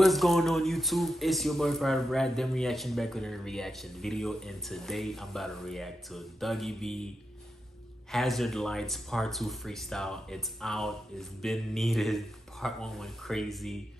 What's going on YouTube? It's your boy Pride Brad, Damn Reaction back with a reaction video and today I'm about to react to Dougie B Hazard Lights Part 2 Freestyle. It's out, it's been needed. Part 1 went crazy.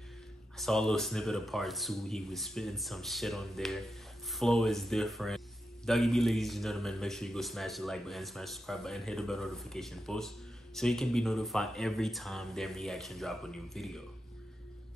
I saw a little snippet of Part 2. He was spitting some shit on there. Flow is different. Dougie B, ladies and gentlemen, make sure you go smash the like button, smash the subscribe button, hit the bell notification post so you can be notified every time Damn Reaction drop a new video.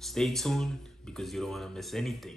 Stay tuned because you don't want to miss anything.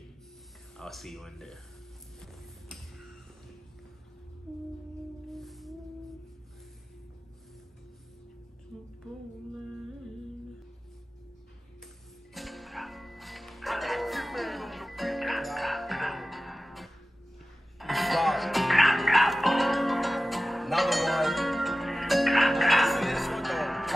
I'll see you in there.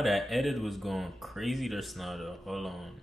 That edit was going crazy just now though. Hold on.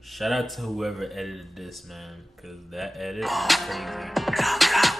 Shout out to whoever edited this, man, because that edit was crazy.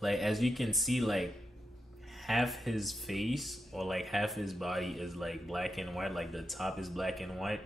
Like, as you can see, like, half his face or like half his body is like black and white. Like, the top is black and white,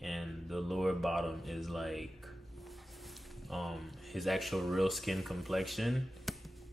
and the lower bottom is like um his actual real skin complexion.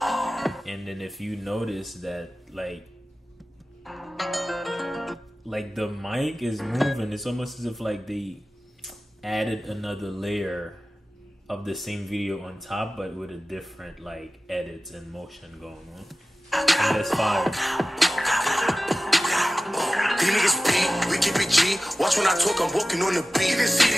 And then if you notice that, like, like the mic is moving. It's almost as if like they added another layer of the same video on top, but with a different like edits and motion going on. And that's fire. We keep it G. Watch when I talk, I'm walking on the beat.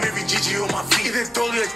Mary Gigi on my feet. Even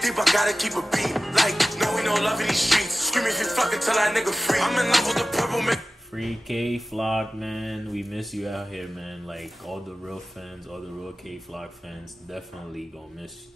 deep, I gotta keep a beat. Like, no, we love in these streets. Scream if you fucking tell that nigga free. I'm in love with the purple make. Free Kay Flock, man. We miss you out here, man. Like all the real fans, all the real Kay Flock fans, definitely gonna miss. You.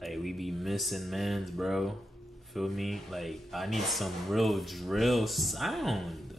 Like we be missing mans, bro. Feel me? Like I need some real drill sound.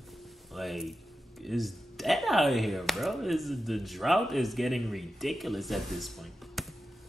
Like it's dead out here, bro. Is the drought is getting ridiculous at this point.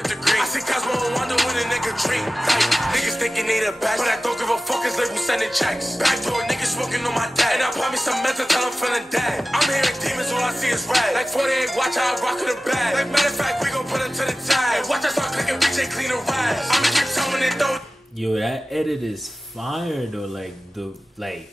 I see Cosmo and Wonder when a nigga dream. Like, niggas thinking they the best, but I don't give a fuck cause label sending checks. Backdoor niggas smoking on my dad. And I promise some mental till I'm feeling dead. I'm hearing demons, all I see is red. Like 48, watch how I rock in the bag. Like, matter of fact, we gon' put him to the tag. And watch us start clicking BJ clean the rise. I'ma keep telling it though. Yo, that edit is fire though. Like the like,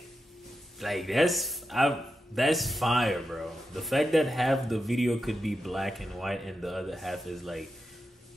like that's I that's fire, bro. The fact that half the video could be black and white and the other half is like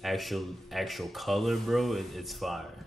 actual actual color, bro. It, it's fire.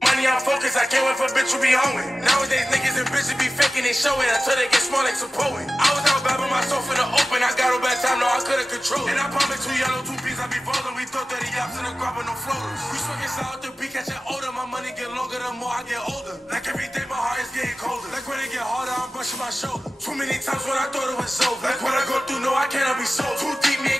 Money on focus, I can't wait for a bitch to be home with. Nowadays niggas and bitches be faking and showing until they get small like some poet. I was out babbling myself in the open, I got all bad time, no I couldn't control it. And I promise two yellow, two peas, I be rolling. We thought that he yaps in the grab no floaters. We smoking south the beat, catching older. My money get longer the more I get older. Like every day my heart is getting colder. Like when it get harder, I'm brushing my shoulder. Too many times when I thought it was over. Like when I go through, no I cannot be sold. Too deep, me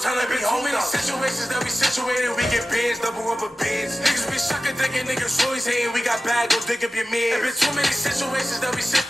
a fiend and no telling me so situations that we situated, we get bins, double rubber bands. Niggas be sucking, thinking niggas always hating, we got bad, go dig up your man. Been too many situations that we sit.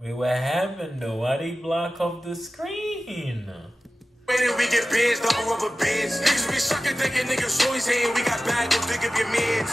Wait, what happened though? Why they block off the screen? We get bins, double up rubber bands. Niggas be sucking, thinking niggas always hating, we got bad, go dig up your mans.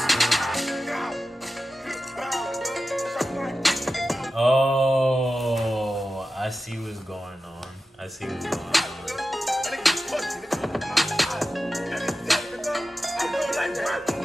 Oh, I see what's going on. I see what's going on.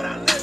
Yeah.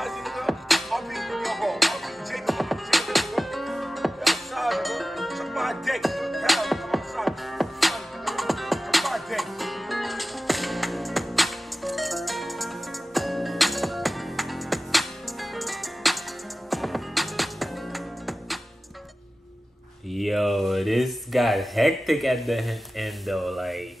Yo, this got hectic at the end though. Like,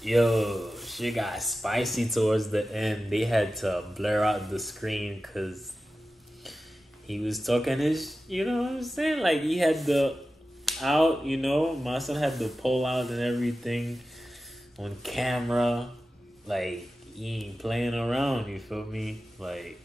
yo, shit got spicy towards the end. They had to blur out the screen because he was talking his, you know what I'm saying? Like he had the out, you know, son had the pull out and everything on camera. Like he ain't playing around, you feel me? Like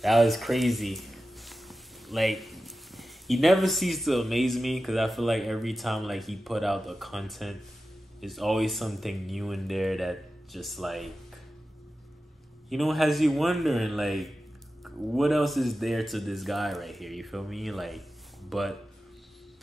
that was crazy. Like he never ceased to amaze me because I feel like every time like he put out the content, there's always something new in there that just like you know has you wondering like what else is there to this guy right here? You feel me? Like, but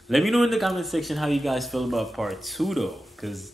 let me know in the comment section how you guys feel about part two though, because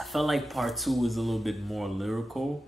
I felt like part two was a little bit more lyrical.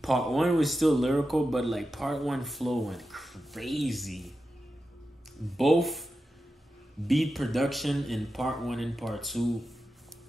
Part one was still lyrical, but like part one flow went crazy. Both beat production in part one and part two,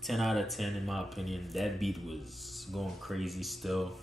10 out of 10 in my opinion. That beat was going crazy still.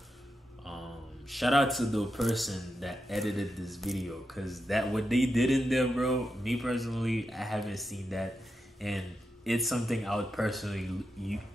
Um, shout out to the person that edited this video because that what they did in there bro me personally i haven't seen that and it's something i would personally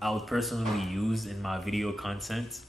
i would personally use in my video content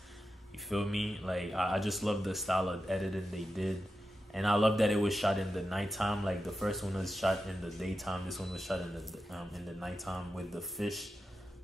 you feel me like i, I just love the style of editing they did and i love that it was shot in the nighttime like the first one was shot in the daytime this one was shot in the um, in the nighttime with the fish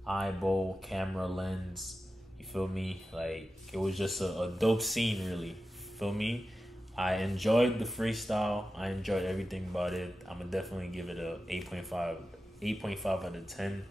eyeball camera lens you feel me? Like it was just a, a dope scene, really. Feel me? I enjoyed the freestyle. I enjoyed everything about it. I'm gonna definitely give it a 8.5, 8.5 out of 10.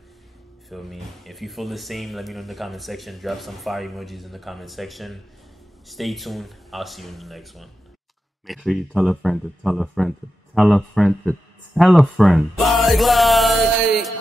Feel me? If you feel the same, let me know in the comment section. Drop some fire emojis in the comment section. Stay tuned. I'll see you in the next one. Make sure you tell a friend to tell a friend to tell a friend to tell a friend. Bye, like.